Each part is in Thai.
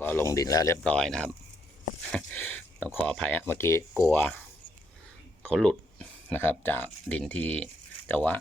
ก็ลงดินแล้วเรียบร้อยนะครับ ต้องขออภัยเมื่อกี้กลัวเขาหลุดนะครับ จากดินที่แต่ว่า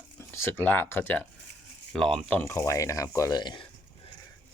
สึกลากเขาจะล้อมต้นเขาไว้นะครับ ก็เลย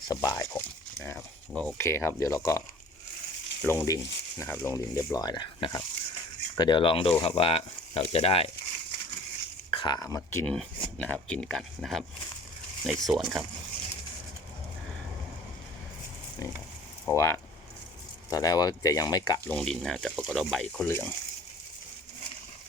สบายผมนะครับก็โอเคครับ เดี๋ยวเราก็ลงดินนะครับ ลงดินเรียบร้อยแล้วนะครับ ก็เดี๋ยวลองดูครับว่าเราจะได้ขามากินนะครับ กินกันนะครับ ในสวนครับนี่ รับเพราะว่าตอนแรกว่าจะยังไม่กะลงดินนะแต่ปรากฏว่าใบเขาเหลือง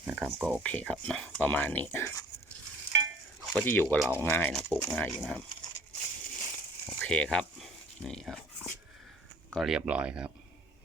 นะครับก็โอเคครับนะประมาณนี้ ก็จะอยู่กับเราง่ายนะปลูกง่ายอยู่นะครับ โอเคครับนี่ครับ ก็เรียบร้อยครับ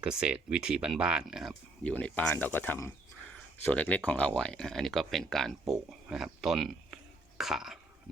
เกษตรวิถีบ้านๆนะครับ อยู่ในบ้านเราก็ทำส่วนเล็กๆของเราไว้นะอันนี้ก็เป็นการปลูกนะครับ ต้นขา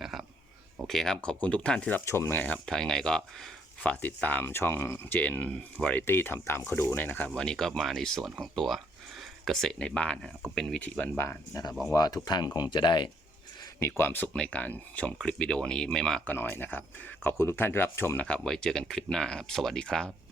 นะครับ โอเคครับ ขอบคุณทุกท่านที่รับชมนะครับถ้ายังไงก็ ฝากติดตามช่องเจนวาไรตี้ทำตามเขาดูเนี่ยนะครับ วันนี้ก็มาในส่วนของตัวเกษตรในบ้านนะครับก็เป็นวิถีบ้านๆนะครับหวังว่าทุกท่านคงจะได้มีความสุขในการชมคลิปวิดีโอนี้ไม่มากก็น้อยนะครับ ขอบคุณทุกท่านที่รับชมนะครับ ไว้เจอกันคลิปหน้าครับ สวัสดีครับ